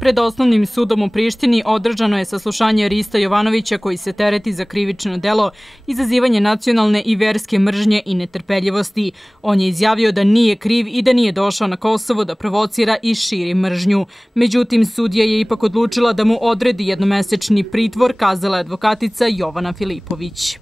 Pred osnovnim sudom u Prištini održano je saslušanje Rista Jovanovića koji se tereti za krivično delo izazivanje nacionalne i verske mržnje i netrpeljivosti. On je izjavio da nije kriv i da nije došao na Kosovo da provocira i širi mržnju. Međutim, sudija je ipak odlučila da mu odredi jednomesečni pritvor, kazala je advokatica Jovana Filipović.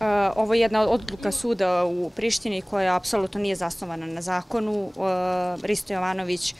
Eh, ovo je jedna odluka suda u Prištini koja apsolutno nije zasnovana na zakonu. Eh, Risto Jovanović, eh,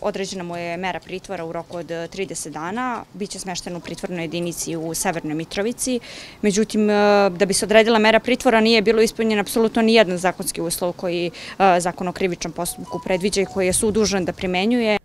određena mu je mera pritvora u roku od 30 dana, biće smešten u pritvornoj jedinici u Severnoj Mitrovici. Međutim, da bi se odredila mera pritvora nije bilo ispunjen apsolutno ni jedan zakonski uslov koji zakon o krivičnom postupku predviđa i koji je sud dužan da primenjuje.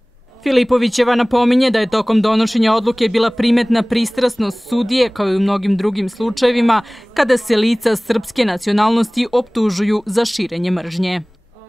Filipovićeva napominje da je tokom donošenja odluke bila primetna pristrasnost sudije, kao i u mnogim drugim slučajevima, kada se lica srpske nacionalnosti optužuju za širenje mržnje.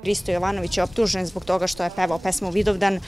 Risto Jovanović je optužen zbog toga što je pevao pesmu Vidovdan,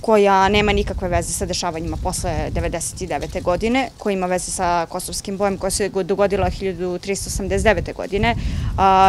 koja nema nikakve veze sa dešavanjima posle 1999. godine, koja ima veze sa kosovskim bojem koja se dogodila 1389. godine.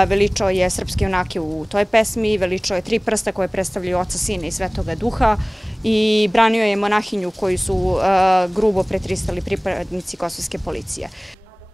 Veličao je srpske junake u toj pesmi, veličao je tri prsta koje predstavljaju oca, sina i svetoga duha i branio je monahinju koju su grubo pretristali pripadnici kosovske policije.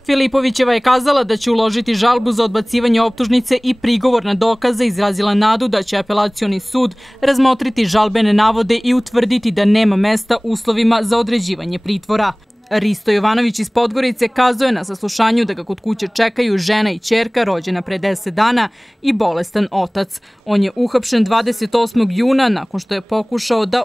Filipovićeva je kazala da će uložiti žalbu za odbacivanje optužnice i prigovor na dokaze, izrazila nadu da će apelacioni sud razmotriti žalbene navode i utvrditi da nema mesta uslovima za određivanje pritvora. Risto Jovanović iz Podgorice kazao je na saslušanju da ga kod kuće čekaju žena i čerka rođena pre 10 dana i bolestan otac. On je uhapšen 28. juna nakon što je pokušao da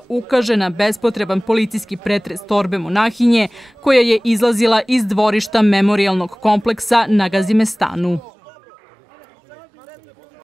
ukaže na bespotreban policijski pretres torbe monahinje koja je izlazila iz dvorišta memorialnog kompleksa na Gazimestanu.